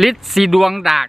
ลิดสีดวงดาก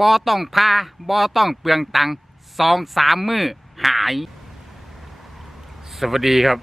บอต้องพาบอต้องเปลืองตังค์สองสามมือหาย สวัสดีครับ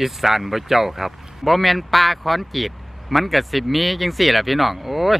อีสานบ่เจ้าครับบ่แมนปลาคอนจีดมันก็สิมีจังสี่แหละพี่น้อง โอ้ย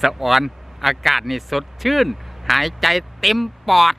สะอ่อนอากาศนี่สดชื่น หายใจเต็มปอด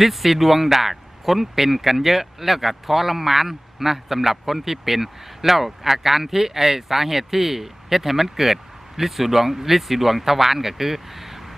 ลิดสีดวงดากคนเป็นกันเยอะแล้วก็ทรมานนะสำหรับคนที่เป็น แล้วอาการที่ไอสาเหตุที่เฮ็ดให้มันเกิด ลิดสีดวงลิดสีดวงทวารก็คือ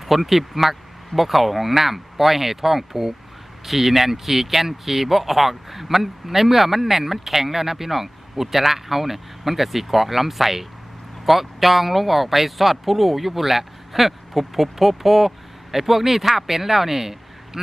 คนที่มักบ่เข้าห้องน้ำปล่อยให้ท้องผูก ขี่แน่นขี่แก้นขี่บ่ออก มันในเมื่อมันแน่นมันแข็งแล้วนะพี่น้องอุจจาระเฮาเนี่ยมันก็สิเกาะลำไส้เกาะจองลงออกไปซอดผู้รู้อยู่พุ่นแหละผุบผุบโพโพไอ้พวกนี้ถ้าเป็นแล้วนี่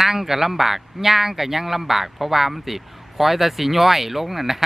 นั่งก็ลำบากย่างก็ยังลำบาก เพราะว่ามันสิคอยแต่สิย่อยลงน่ะนะ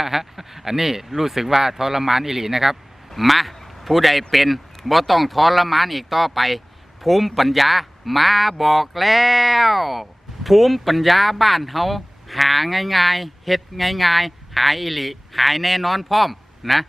อันนี้รู้สึกว่าทรมานอิหลีนะครับ มาผู้ใดเป็น บ่ต้องทรมานอีกต่อไป ภูมิปัญญามาบอกแล้ว ภูมิปัญญาบ้านเฮาหาง่ายๆเฮ็ดง่ายๆ หายอิลีหายแน่นอนพร้อมนะ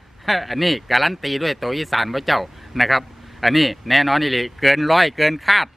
อันนี้การันตีด้วยตัวอีสานพระเจ้านะครับ อันนี้แน่นอนอิหลีเกินร้อยเกินคาด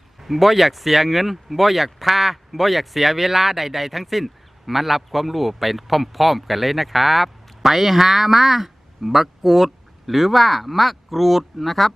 บ่อยากเสียเงินบ่อยากพาบ่อยากเสียเวลาใด ๆ ทั้งสิ้นมารับความรู้ไปพร้อมๆกันเลยนะครับ ไปหามาบักกูดหรือว่ามะกรูดนะครับ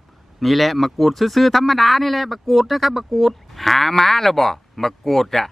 นี่แหละมะกรูดซื่อๆธรรมดานี่แหละมะกรูดนะครับมะกรูดหามาแล้วบ่มะกรูดอะ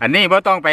อันนี้บ่ต้องไป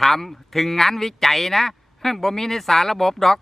ทำถึงงานวิจัยนะบ่มีในสารระบบดอก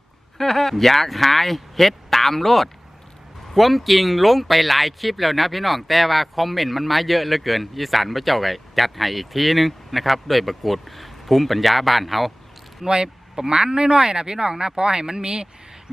อยากหายเฮ็ดตามโลดความจริงลงไปหลายคลิปแล้วนะพี่น้องแต่ว่าคอมเมนต์มันมาเยอะเหลือเกินอีสานพระเจ้าไก่จัดให้อีกทีนึงนะครับด้วยประกูดภูมิปัญญาบ้านเฮาหน่วยประมาณน้อยๆนะพี่น้องนะเพราะให้มันมี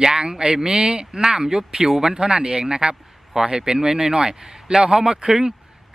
ยางไอ้มีน้ำยุบผิวมันเท่านั้นเองนะครับ อให้เป็นไว้น้อยๆ แล้วเฮามาคึง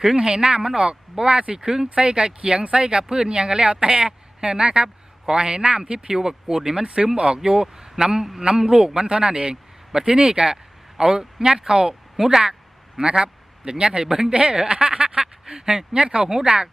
คึงให้น้ำมันออกบ่ว่าสิคึงใส่กับเขียงใส่กับพื้นอหยังก็แล้วแต่นะครับ ขอให้น้ำที่ผิวบักกูดนี่มันซึมออกอยู่น้ำน้ำลูกมันเท่านั้นเองบัดที่นี่ก็เอายัดเข้าหูดักนะครับอย่างยัดให้เบิ้งเด้อยัดเข้าหูดัก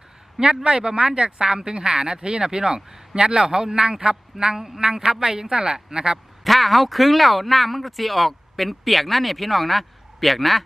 ยัดไว้ประมาณจากสามถึงห้านาทีนะพี่น้องยัดแล้วเขานั่งทับนั่งนั่งทับไว้ยังสั้นแหละนะครับ ถ้าเขาคึงแล้วน้ำมันก็สีออกเป็นเปียกนะเนี่ยพี่น้องนะ เปียกนะ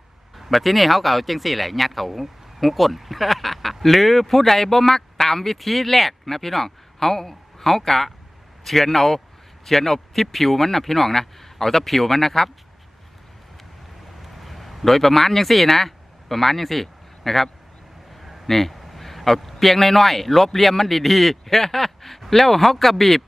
บัดที่นี่เขาก็เอาจังสี่แหละยัดเขาหูหูก้นหรือผู้ใดบ่มักตามวิธีแรกนะพี่น้องเขาเขากะเฉือนเอาเฉือนเอาที่ผิวมันนะพี่น้องนะเอาแต่ผิวมันนะครับ โดยประมาณยังสี่นะประมาณยังสี่นะครับ นี่เอาเปียงน้อยๆลบเหลี่ยมมันดีๆ แล้วเขาก็บีบ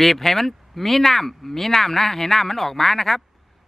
บีบให้มันมีน้ำมีน้ำนะ ให้น้ำมันออกมานะครับ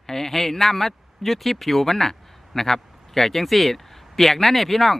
ให้ให้น้ำมันอ ยุดที่ผิวมันน่ะนะครับเกิดจังสี่เปียกนะเนี่ยพี่น้อง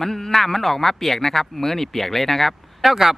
มันน้ำมันออกมาเปียกนะครับมือนี่เปียกเลยนะครับแล้วกับ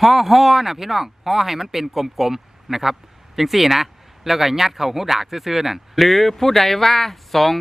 ห่อห่อนะพี่น้องห่อให้มันเป็นกลมๆนะครับจังสี่นะแล้วก็ยัดเข้าหูดากซื่อๆนั่นหรือผู้ใดว่าสอง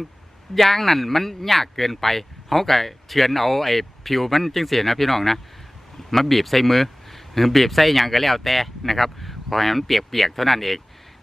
ยางนั่นมันยากเกินไปเขาก็เฉือนเอาไอ้ผิวมันจังเสียนะพี่น้องนะมาบีบใส่มือหรือบีบใส่อย่างก็แล้วแต่นะครับขอให้มันเปียกๆเท่านั้นเอง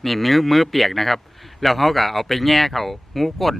นี่มือมือเปียกนะครับ แล้วเขาก็เอาไปแง่เขาหูก้น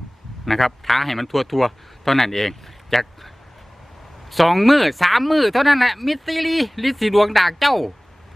นะครับท้าให้มันทั่วเท่านั้นเอง จากสองมือสามมือเท่านั้นแหละมิตรซีรีลิสีดวงดากเจ้า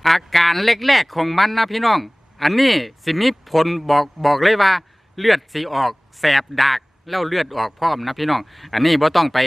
อาการแรกๆของมันนะพี่น้อง อันนี้สิมีผลบอกบอกเลยว่า เลือดสีออกแสบดากแล้วเลือดออกพร้อมนะพี่น้อง อันนี้บ่ต้องไป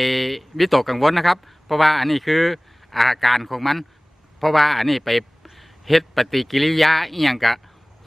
วิตกกังวลนะครับ เพราะว่าอันนี้คืออาการของมัน เพราะว่าอันนี้ไปเฮ็ดปฏิกิริยาเอียงกับ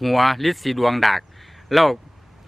หัวลิสีดวงดาก แล้ว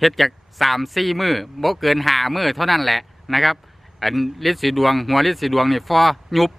เฮ็ดจากสามสี่มือบ่เกินหามือเท่านั้นแหละนะครับ อันลิดสีดวง หัวลิดสีดวงนี่ฟอยุบ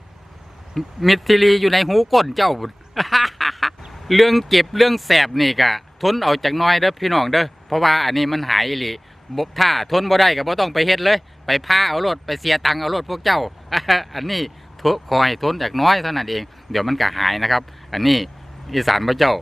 มิดทิลีอยู่ในหูก้นเจ้าบุญเรื่องเก็บเรื่องแสบนี่ก็ทนเอาจากน้อยเด้อพี่น้องเด้อเพราะว่าอันนี้มันหายอีหลีบถ้าทนบ่ได้ก็บ่ต้องไปเฮ็ดเลย ไปพาเอารถไปเสียตังค์เอารถพวกเจ้า อันนี้ทนคอยทนจากน้อยเท่านั้นเอง เดี๋ยวมันก็หายนะครับ อันนี้อีสานพระเจ้า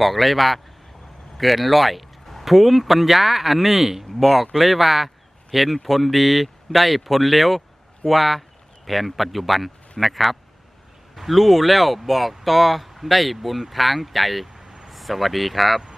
บอกเลยว่าเกินร้อย ภูมิปัญญาอันนี้บอกเลยว่าเห็นผลดีได้ผลเร็วกว่าแผนปัจจุบันนะครับ รู้แล้วบอกต่อได้บุญทางใจ สวัสดีครับ